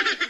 Ha ha ha!